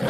Un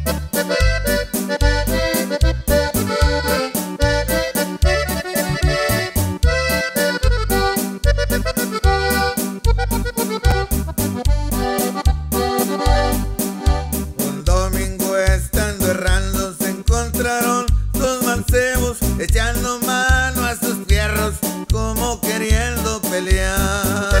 domingo estando errando se encontraron dos mancebos echando mano a sus fierros como queriendo pelear.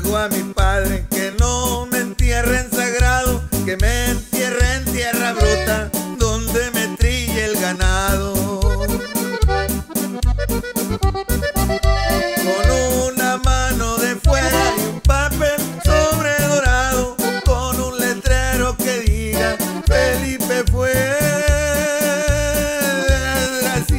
ruego a mi padre que no me entierre en sagrado, que me entierre en tierra bruta.